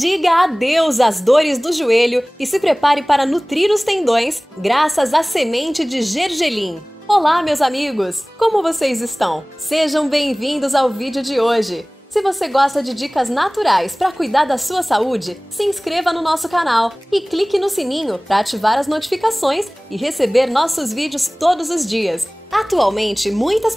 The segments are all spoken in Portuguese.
Diga adeus às dores do joelho e se prepare para nutrir os tendões graças à semente de gergelim. Olá, meus amigos! Como vocês estão? Sejam bem-vindos ao vídeo de hoje. Se você gosta de dicas naturais para cuidar da sua saúde, se inscreva no nosso canal e clique no sininho para ativar as notificações e receber nossos vídeos todos os dias. Atualmente, muitas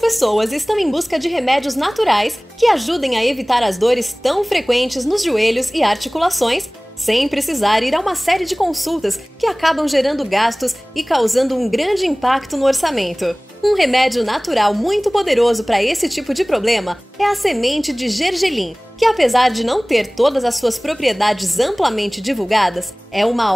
pessoas estão em busca de remédios naturais que ajudem a evitar as dores tão frequentes nos joelhos e articulações, sem precisar ir a uma série de consultas que acabam gerando gastos e causando um grande impacto no orçamento. Um remédio natural muito poderoso para esse tipo de problema é a semente de gergelim, que apesar de não ter todas as suas propriedades amplamente divulgadas, é uma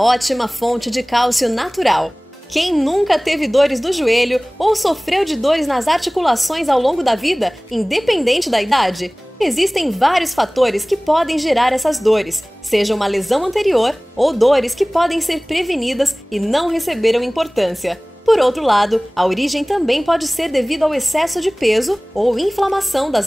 ótima fonte de cálcio natural. Quem nunca teve dores do joelho ou sofreu de dores nas articulações ao longo da vida, independente da idade? Existem vários fatores que podem gerar essas dores, seja uma lesão anterior ou dores que podem ser prevenidas e não receberam importância. Por outro lado, a origem também pode ser devido ao excesso de peso ou inflamação das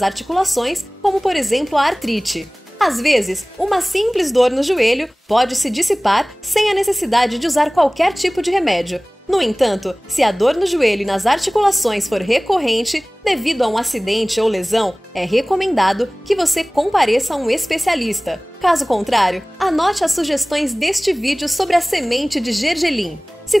articulações, como por exemplo a artrite. Às vezes, uma simples dor no joelho pode se dissipar sem a necessidade de usar qualquer tipo de remédio, no entanto, se a dor no joelho e nas articulações for recorrente devido a um acidente ou lesão, é recomendado que você compareça a um especialista. Caso contrário, anote as sugestões deste vídeo sobre a semente de gergelim. Se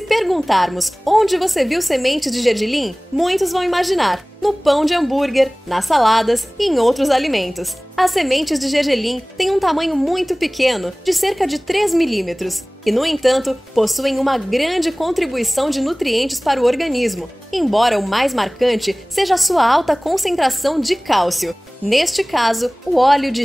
perguntarmos onde você viu sementes de gergelim, muitos vão imaginar no pão de hambúrguer, nas saladas e em outros alimentos. As sementes de gergelim têm um tamanho muito pequeno, de cerca de 3 milímetros, e, no entanto, possuem uma grande contribuição de nutrientes para o organismo, embora o mais marcante seja a sua alta concentração de cálcio. Neste caso, o óleo de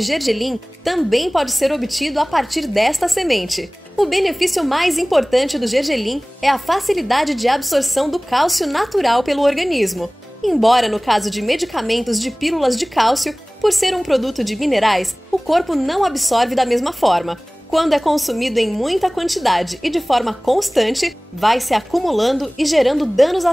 gergelim também pode ser obtido a partir desta semente. O benefício mais importante do gergelim é a facilidade de absorção do cálcio natural pelo organismo. Embora no caso de medicamentos de pílulas de cálcio, por ser um produto de minerais, o corpo não absorve da mesma forma. Quando é consumido em muita quantidade e de forma constante, vai se acumulando e gerando danos à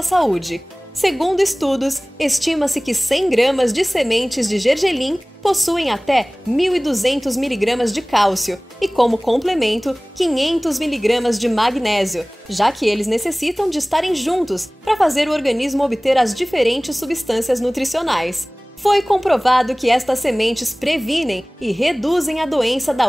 saúde. Segundo estudos, estima-se que 100 gramas de sementes de gergelim possuem até 1.200 mg de cálcio e, como complemento, 500 mg de magnésio, já que eles necessitam de estarem juntos para fazer o organismo obter as diferentes substâncias nutricionais. Foi comprovado que estas sementes previnem e reduzem a doença da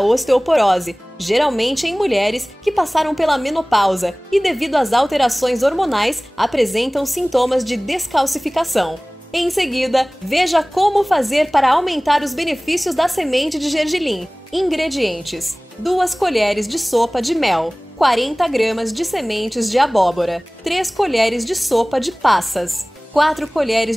osteoporose, geralmente em mulheres que passaram pela menopausa e, devido às alterações hormonais, apresentam sintomas de descalcificação. Em seguida, veja como fazer para aumentar os benefícios da semente de gergelim. Ingredientes: 2 colheres de sopa de mel, 40 gramas de sementes de abóbora, 3 colheres de sopa de passas, 4 colheres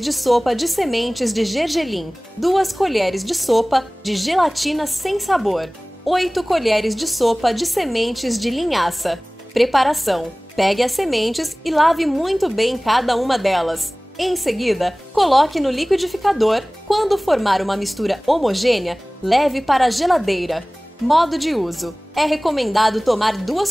de sopa de sementes de gergelim, 2 colheres de sopa de gelatina sem sabor, 8 colheres de sopa de sementes de linhaça. Preparação: pegue as sementes e lave muito bem cada uma delas. Em seguida, coloque no liquidificador. Quando formar uma mistura homogênea, leve para a geladeira. Modo de uso: é recomendado tomar duas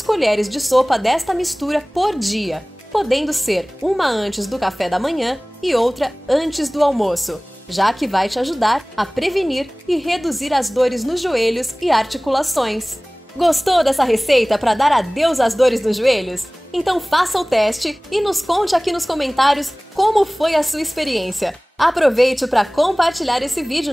colheres de sopa desta mistura por dia podendo ser uma antes do café da manhã e outra antes do almoço, já que vai te ajudar a prevenir e reduzir as dores nos joelhos e articulações. Gostou dessa receita para dar adeus às dores nos joelhos? Então faça o teste e nos conte aqui nos comentários como foi a sua experiência. Aproveite para compartilhar esse vídeo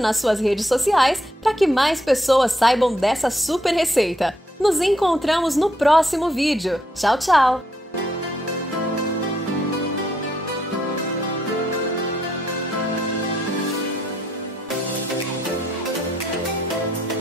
nas suas redes sociais para que mais pessoas saibam dessa super receita. Nos encontramos no próximo vídeo. Tchau, tchau!